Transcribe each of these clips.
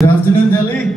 Good afternoon, Delhi.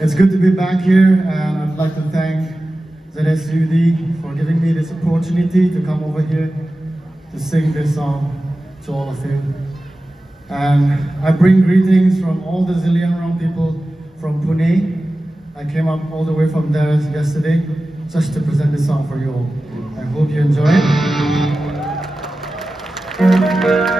It's good to be back here, and I'd like to thank ZSUD for giving me this opportunity to come over here to sing this song to all of you. And I bring greetings from all the Zeliangrong people from Pune. I came up all the way from there yesterday just to present this song for you all. I hope you enjoy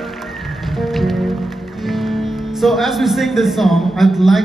it. So as we sing this song, I'd like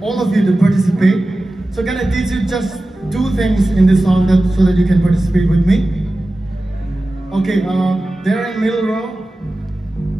all of you to participate. So can I teach you just two things in this song that, so that you can participate with me? Okay, uh, there in middle row,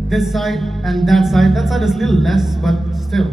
this side and that side. That side is a little less, but still,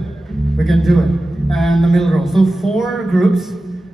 we can do it. And the middle row. So four groups,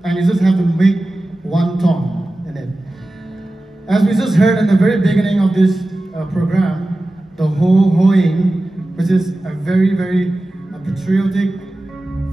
and you just have to make one tone in it. As we just heard in the very beginning of this uh, program, the ho hoing, which is a very, very uh, patriotic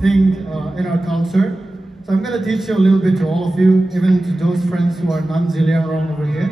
thing uh, in our culture. So I'm going to teach you a little bit to all of you, even to those friends who are non-Zeliangrong over here.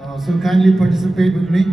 Uh, so kindly participate with me.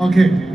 Okay.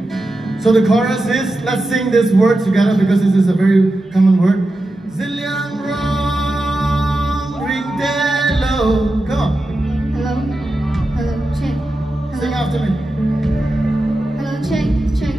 So the chorus is, let's sing this word together because this is a very common word. Zillion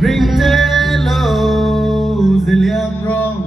check, check. Ring Hello. hello, Zeliangrong.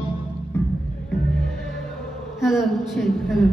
Hello, check. Hello.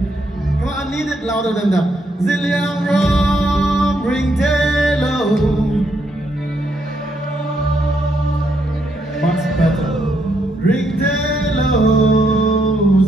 Come on, I need it louder than that. Zillion rong ring hello. Much better. Ringtelo,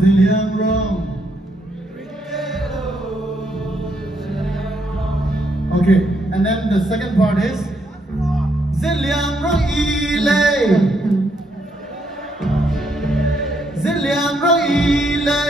zillion rong. Okay, and then the second part is Rong ile. Zeliangrong ile.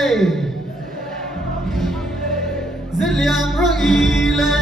Zeliangrong ile.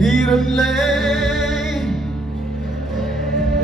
Iron lay.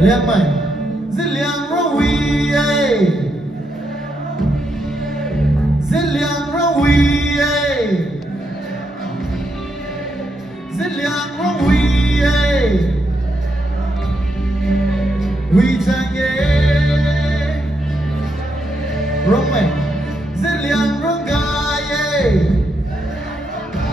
Lihat mai. Zillion rong. Zeliangrong wi. Zillion rong wi. Wi chang ye. Rong mai. Zillion rong ga ye. Zillion rong ga ye. Rong ga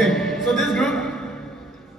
Okay, so this group,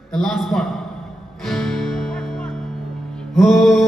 the last part. Hoi.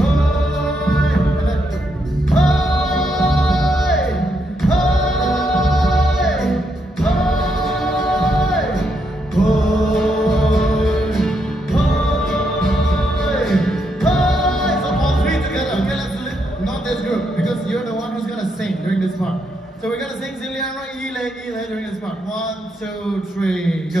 Ziliano Ile Ile during this part. One, two, three, go.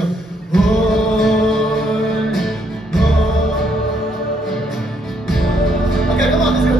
Okay, come on, let's go.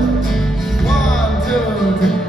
One, two, three.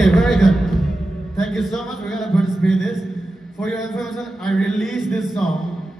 Okay, very good. Thank you so much. We're gonna participate in this. For your information, I released this song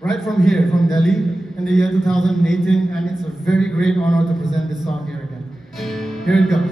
right from here, from Delhi, in the year 2018, and it's a very great honor to present this song here again. Here it goes.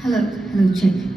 Hello, hello, check.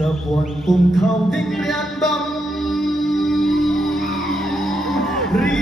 giờ buồn cùng thao đích liên bấm ri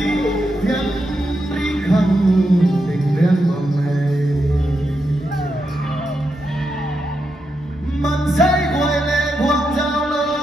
viễn ri khăn tình liên bấm này. Mặn dây quay lệ quang giao lớn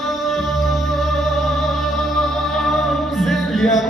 dễ liếng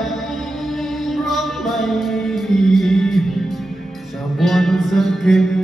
rong mây, giờ buồn giờ kinh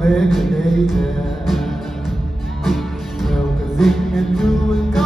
bê ở đây Well, cause it